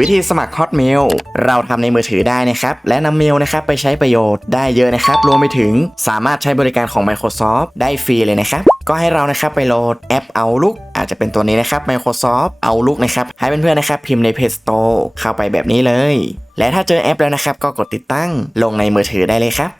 วิธีสมัคร Hotmail เราทำในมือถือได้นะครับ และนำเมลนะครับไปใช้ประโยชน์ได้เยอะนะครับ รวมไปถึงสามารถใช้บริการของ Microsoft ได้ฟรีเลยนะครับ ก็ให้เรานะครับไปโหลดแอป Outlook อาจจะเป็นตัวนี้นะครับ Microsoft Outlook นะครับ ให้เพื่อนๆนะครับ พิมพ์ใน Play Store เข้าไปแบบนี้เลย และถ้าเจอแอปแล้วนะครับ ก็กดติดตั้งลงในมือถือได้เลยครับ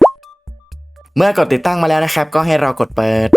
เมื่อกดติดตั้งมาแล้วนะครับ ก็ให้เรากดเปิด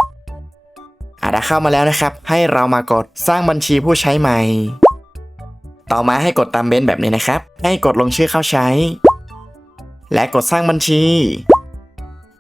อาถ้าเข้ามาแล้วนะครับ ให้เรามากดสร้างบัญชีผู้ใช้ใหม่ ต่อมาให้กดตามเบนแบบนี้นะครับ ให้กดลงชื่อเข้าใช้ และกดสร้างบัญชี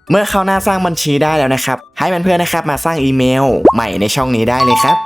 เมื่อเข้าหน้าสร้างบัญชีได้แล้วนะครับ ให้เพื่อนๆนะครับมาสร้างอีเมล ใหม่ในช่องนี้ได้เลยครับ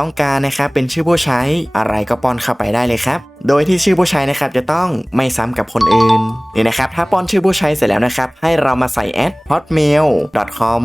ต้องการนะครับเป็นชื่อผู้ใช้อะไรก็ป้อนเข้าไปได้เลยครับ โดยที่ชื่อผู้ใช้นะครับจะต้องไม่ซ้ำกับคนอื่นนี่นะครับ ถ้าป้อนชื่อผู้ใช้เสร็จแล้วนะครับ ให้เรามาใส่ at hotmail.com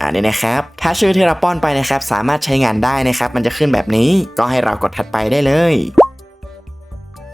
อันนี้นะครับ ถ้าชื่อที่เราป้อนไปนะครับ สามารถใช้งานได้นะครับ มันจะขึ้นแบบนี้ก็ให้เรากดถัดไปได้เลย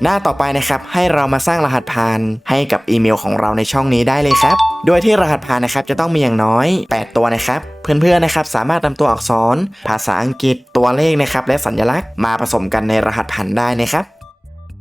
หน้าต่อไปนะครับ ให้เรามาสร้างรหัสผ่านให้กับอีเมลของเราในช่องนี้ได้เลยครับ โดยที่รหัสผ่านนะครับจะต้องมีอย่างน้อย 8 ตัวนะครับ เพื่อนๆนะครับสามารถนำตัวอักษร ภาษาอังกฤษ ตัวเลขนะครับ และสัญลักษณ์มาผสมกันในรหัสผ่านได้นะครับ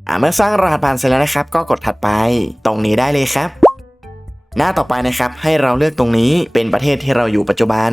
อ่าเมื่อสร้างรหัสผ่านเสร็จแล้วนะครับ ก็กดถัดไป ตรงนี้ได้เลยครับ หน้าต่อไปนะครับให้เราเลือกตรงนี้เป็นประเทศที่เราอยู่ปัจจุบัน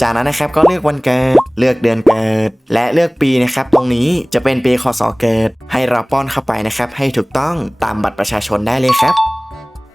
จากนั้นนะครับก็เลือกวันเกิด เลือกเดือนเกิด และเลือกปีนะครับ ตรงนี้จะเป็นปีคศเกิด ให้เราป้อนเข้าไปนะครับ ให้ถูกต้องตามบัตรประชาชนได้เลยครับ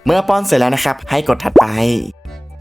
เมื่อป้อนเสร็จแล้วนะครับ ให้กดถัดไป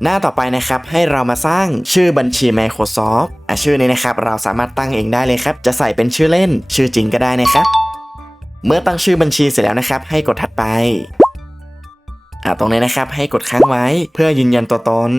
หน้าต่อไปนะครับให้เรามาสร้างชื่อบัญชี Microsoft อะชื่อนี้นะครับเราสามารถตั้งเองได้เลยครับ จะใส่เป็นชื่อเล่น ชื่อจริงก็ได้นะครับเมื่อตั้งชื่อบัญชีเสร็จแล้วนะครับ ให้กดถัดไป อ่าตรงนี้นะครับให้กดค้างไว้เพื่อยืนยันตัวตน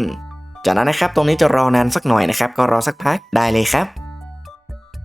จากนั้นนะครับตรงนี้จะรอนานสักหน่อยนะครับ ก็รอสักพักได้เลยครับ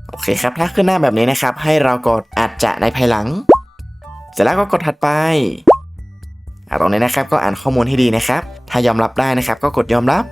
โอเคครับถ้าขึ้นหน้าแบบนี้นะครับ ให้เรากดอาจจะในภายหลัง เสร็จแล้วก็กดถัดไปอ่าตรงนี้นะครับก็อ่านข้อมูลให้ดีนะครับ ถ้ายอมรับได้นะครับ ก็กดยอมรับ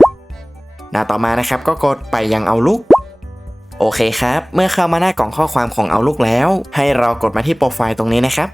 หน้าต่อมานะครับก็กดไปยังเอาลุกโอเคครับ เมื่อเข้ามาหน้ากล่องข้อความของเอาลุกแล้ว ให้เรากดมาที่โปรไฟล์ตรงนี้นะครับ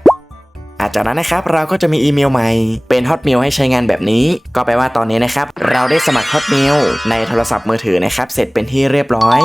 าจากนั้นนะครับเราก็จะมีอีเมลใหม่ เป็น Hotmail ให้ใช้งานแบบนี้ ก็แปลว่าตอนนี้นะครับเราได้สมัคร Hotmail ในโทรศัพท์มือถือนะครับเสร็จเป็นที่เรียบร้อย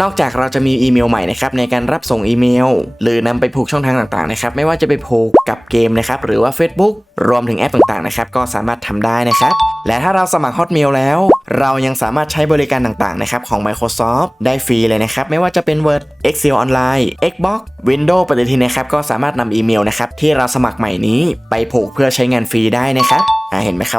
นอกจากเราจะมีอีเมลใหม่นะครับในการรับส่งอีเมล หรือนำไปผูกช่องทางต่างๆนะครับไม่ว่าจะไปผูกกับเกมนะครับหรือว่า Facebook รวมถึงแอปต่างๆนะครับก็สามารถทำได้นะครับ และถ้าเราสมัคร Hotmail แล้ว เรายังสามารถใช้บริการต่างๆนะครับของ Microsoft ได้ฟรีเลยนะครับ ไม่ว่าจะเป็น Word Excel Online Xbox Windows ปฏิทินนะครับก็สามารถนำอีเมลนะครับที่เราสมัครใหม่นี้ไปผูกเพื่อใช้งานฟรีได้นะครับเห็นไหมครั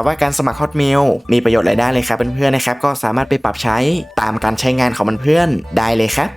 บว่าการสมัคร Hotmail มีประโยชน์หลายด้านเลยครับเพื่อนๆนะครับก็สามารถไปปรับใช้ตามการใช้งานของเพื่อนๆได้เลยครับ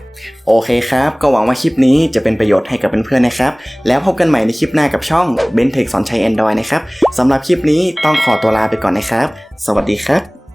โอเคครับ ก็หวังว่าคลิปนี้จะเป็นประโยชน์ให้กับเพื่อนๆนะครับ แล้วพบกันใหม่ในคลิปหน้ากับช่อง b e n t e c h สอนใช้ Android นะครับสำหรับคลิปนี้ต้องขอตัวลาไปก่อนนะครับ สวัสดีครับ